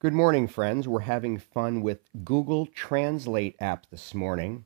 Good morning, friends. We're having fun with Google Translate app this morning,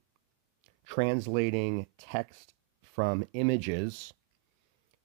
translating text from images.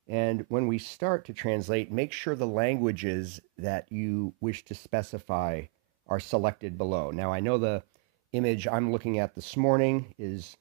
And when we start to translate, make sure the languages that you wish to specify are selected below. Now, I know the image I'm looking at this morning is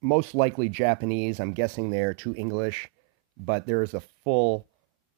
most likely Japanese. I'm guessing there to English, but there is a full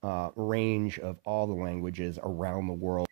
uh, range of all the languages around the world.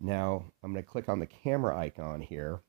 Now I'm going to click on the camera icon here.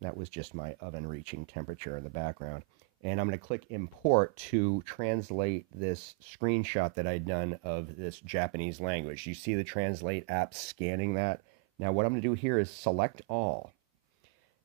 That was just my oven reaching temperature in the background. And I'm going to click import to translate this screenshot that I'd done of this Japanese language. You see the translate app scanning that. Now what I'm going to do here is select all.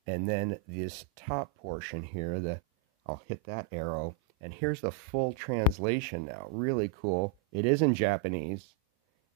And then this top portion here, the I'll hit that arrow. And here's the full translation now. Really cool. It is in Japanese.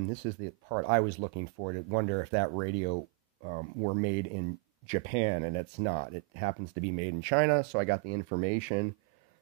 And this is the part I was looking for to wonder if that radio um, were made in Japan, and it's not. It happens to be made in China, so I got the information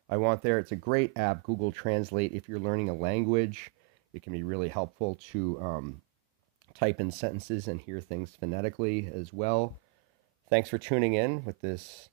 I want there. It's a great app, Google Translate. If you're learning a language, it can be really helpful to um, type in sentences and hear things phonetically as well. Thanks for tuning in with this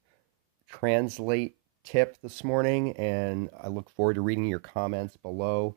translate tip this morning, and I look forward to reading your comments below.